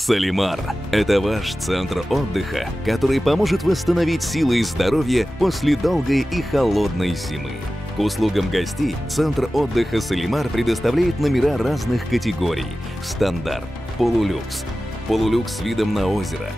Салимар – это ваш центр отдыха, который поможет восстановить силы и здоровье после долгой и холодной зимы. К услугам гостей Центр отдыха «Салимар» предоставляет номера разных категорий – стандарт, полулюкс, полулюкс с видом на озеро,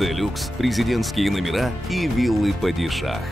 делюкс, президентские номера и виллы по дешах.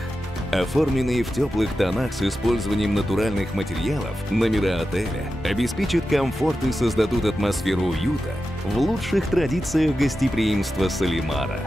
Оформленные в теплых тонах с использованием натуральных материалов, номера отеля обеспечат комфорт и создадут атмосферу уюта в лучших традициях гостеприимства Салимара.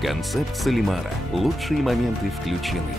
Концепт Салимара «Лучшие моменты включены».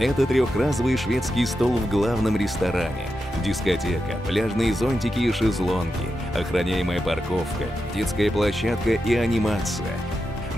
Это трехразовый шведский стол в главном ресторане, дискотека, пляжные зонтики и шезлонги, охраняемая парковка, детская площадка и анимация,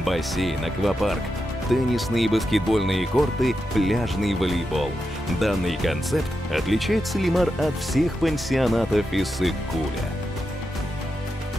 бассейн, аквапарк, теннисные и баскетбольные корты, пляжный волейбол. Данный концепт отличает Салимар от всех пансионатов из Сыккуля.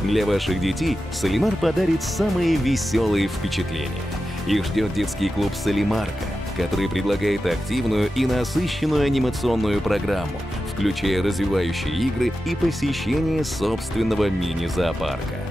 Для ваших детей Салимар подарит самые веселые впечатления. Их ждет детский клуб «Салимарка», который предлагает активную и насыщенную анимационную программу, включая развивающие игры и посещение собственного мини-зоопарка.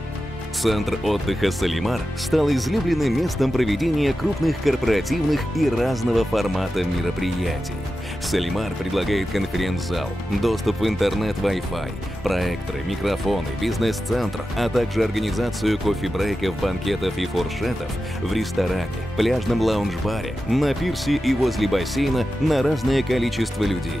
Центр отдыха «Салимар» стал излюбленным местом проведения крупных корпоративных и разного формата мероприятий. «Салимар» предлагает конференц-зал, доступ в интернет Wi-Fi, проекторы, микрофоны, бизнес-центр, а также организацию кофе-брейков, банкетов и фуршетов в ресторане, пляжном лаунж-баре, на пирсе и возле бассейна на разное количество людей,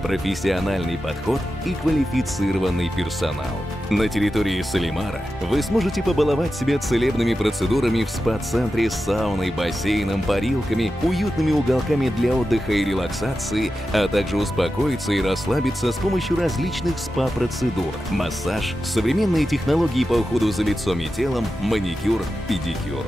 профессиональный подход и квалифицированный персонал. На территории Салимара вы сможете побаловать себя целебными процедурами в спа-центре с сауной, бассейном, парилками, уютными уголками для отдыха и релаксации, а также успокоиться и расслабиться с помощью различных спа-процедур, массаж, современные технологии по уходу за лицом и телом, маникюр, педикюр.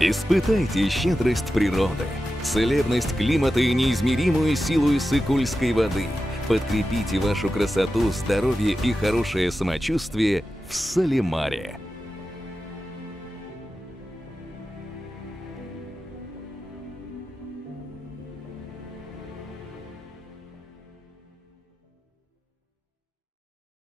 Испытайте щедрость природы, целебность климата и неизмеримую силу иссыкульской воды. Подкрепите вашу красоту, здоровье и хорошее самочувствие в Салимаре.